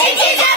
Watching